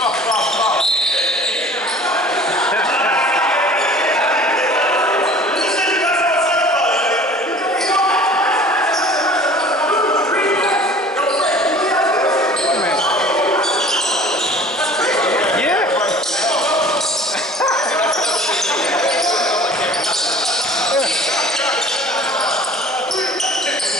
Andre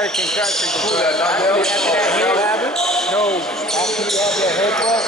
American a. Who that, Nobel? After that head, No. After you have that head bump,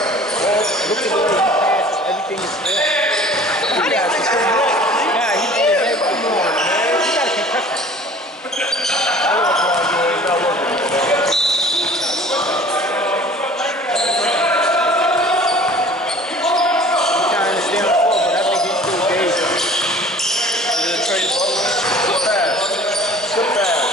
look at the way he passes, everything is there.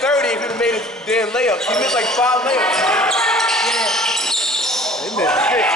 30 if he'd have made his damn layup. He missed like five layups. Yeah. He missed six.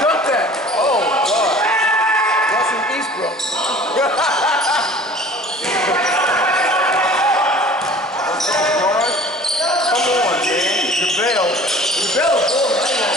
Dump that. Oh, God. Russell Eastbrook. Come on, man. JaVale. JaVale's good.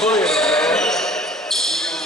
bullying him, man.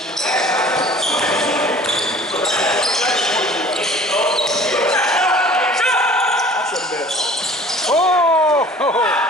That's a miss. Oh!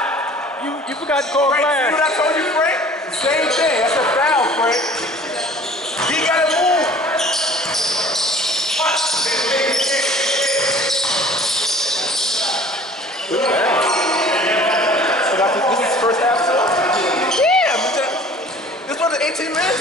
You, you forgot to call Frank, glass. what I told you, Frank? Same thing. That's a foul, Frank. He got to move. Watch. 18 minutes?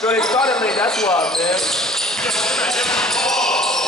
So they started late, that's why, man.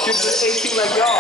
Kids 18 like y'all,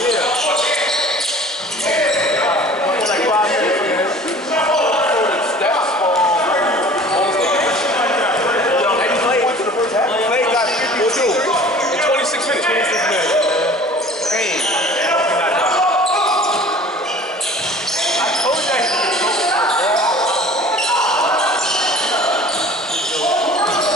Yeah.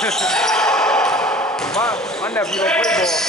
my, my nephew don't play ball.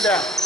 Take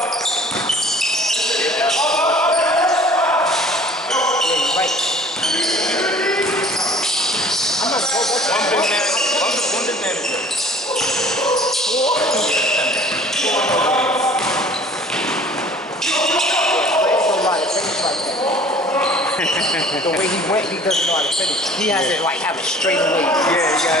like he doesn't know how to finish. He has yeah. to like have it straight away. Yeah, He got.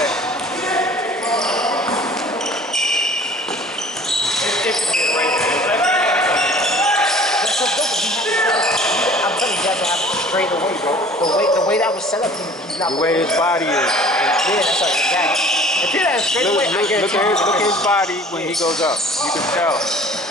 I'm telling you, he have it straight away, bro. The way the way that was set up, he's not. The way his body is. Yeah, that's like exactly. If he straight look, away, look, I get look at his look at his body when he goes up. You can tell.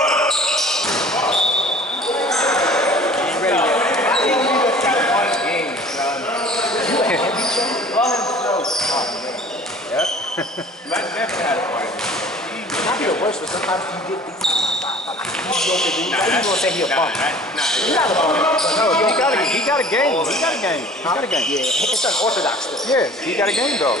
Not the worst, but sometimes you get these. You gonna say he a bum? He not a bum. No, he got a he got a game. He got a game. He got a game. Yeah, it's unorthodox though. Yeah, he got a game though.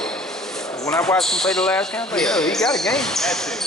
When I watched him play the last game, yeah, he got a game.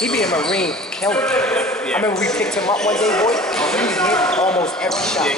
He be a Marine killer. I remember we picked him up one day, boy. He was hit almost every shot.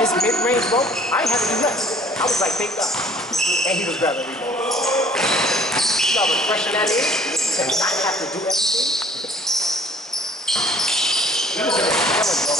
His mid range, bro, I had to do nuts. I was like picked up, and he was grabbing everyone. You know how refreshing that is? To not have to do everything. He was in a killing, bro.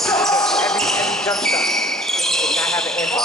Every, every jump shot. He did not have an answer.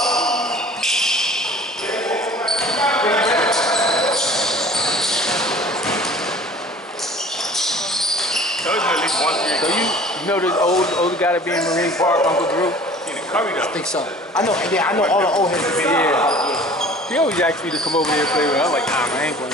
So it's at least one three. So you, you know this old old guy that be in Marine Park, Uncle Drew? In Curry though. I think so. I know, yeah, I know all the old heads. Yeah. He always asked me to come over there and play with him. I'm like, nah, man, I ain't playing.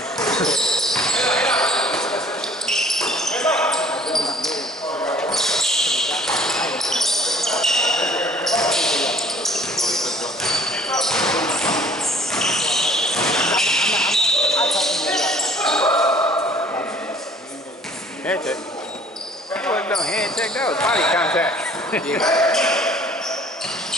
Hand check. That wasn't no hand check, that was body contact.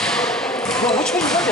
Yo, which one you pull up.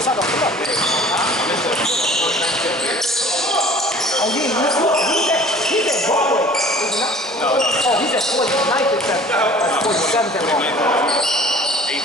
Oh, yeah, he's, he's at, he's at Broadway, he not? No, Oh, he's at 49th and 7th. That's 47th and wrong. Yeah,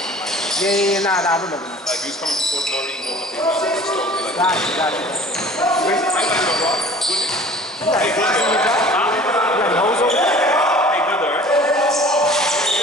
yeah, yeah, nah, nah, I remember. Like coming from Fort Lauderdale, going up there. He was still like, Gotcha, gotcha. I the rock. Good. You got any hoes in your job? You got any hoes over there? Hey, good though, right? Yeah,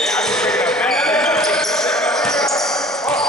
I just figured out that.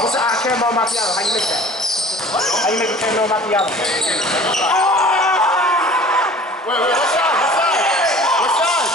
What's the uh, caramel macchiato? How you make that? How you make a caramel macchiato? Wait, wait, what size? What size? What size?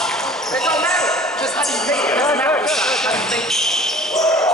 It don't matter. Just how do you make it? It doesn't matter. How do you make it?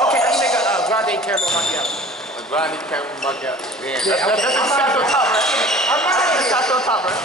Okay, how you make a uh, grande caramel macchiato? A grande caramel macchiato. Man, Yeah, that's, okay. that's, that's, that's on top, right? I'm not That's that's on top, right?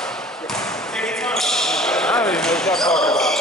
I don't even know what y'all talking about.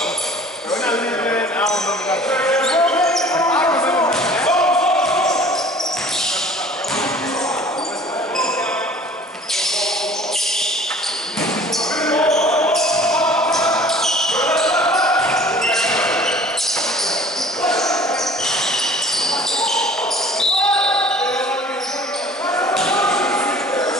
We're not leaving it. I don't remember that.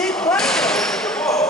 Keep playing.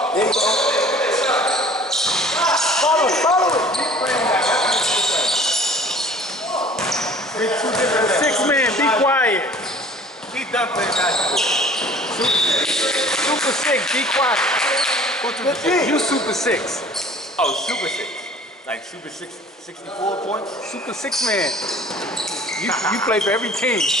team.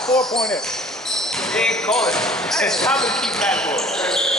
four pointer. They call it. It's time to keep that boy.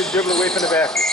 is dribble away from the basket.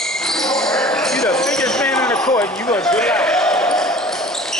You the biggest man on the court, and you gonna dribble out.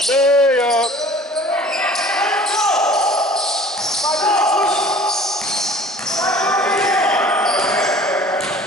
Lay up.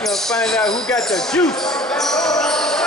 Gonna find out who got the juice.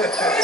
Yeah.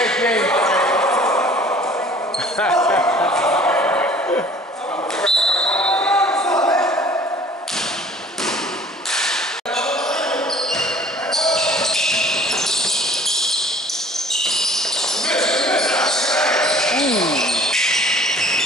The red game.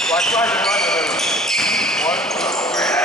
Watch, watch, watch a little. One, two, three.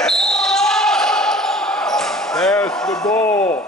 Pass the ball.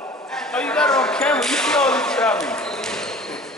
Oh, you got it on camera. You see all this traveling.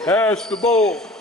Pass the ball.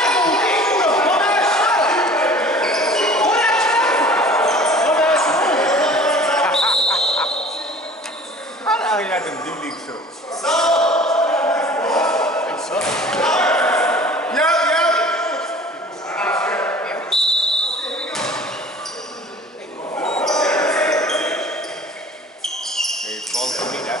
escola familiar.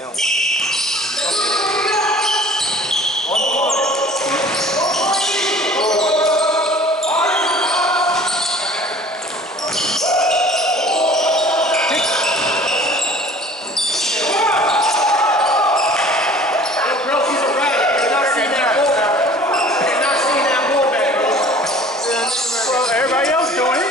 Não.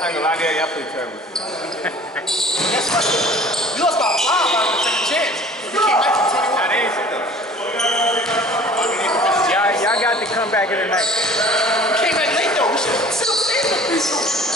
I gonna y'all you lost five out of the second chance. You came back to 21. Though. Y'all got to come back in the night. You came back late though. We should have still the free throw.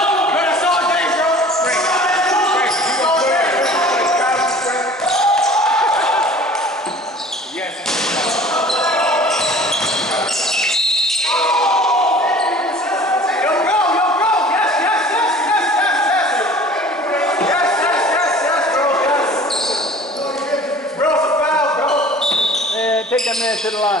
Take that man to the line.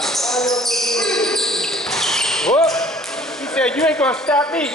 Whoop. Oh, he said, you ain't gonna stop me.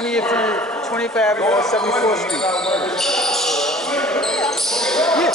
20th and 25th and 74th Street. Yeah.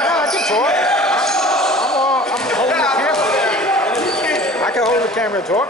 No, I can talk. I'm, uh, I'm holding the camera. I can hold the camera and talk.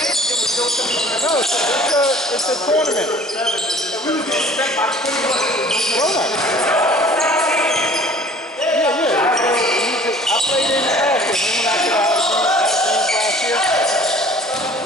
No, it's, it's, a, it's a tournament. Grown up. Yeah, yeah. I, played- we just- I played in the. Remember when I got out of games last year?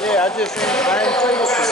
Yeah, I just didn't, I didn't play this year.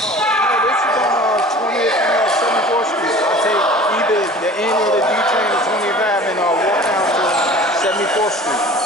No, this is on 20th and 74th Street. I'll take either the end of the D train to 25 and uh, walk down to 74th Street.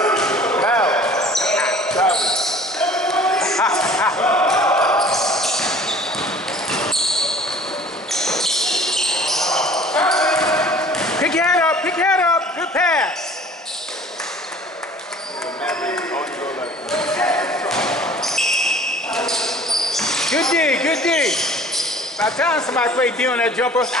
Play D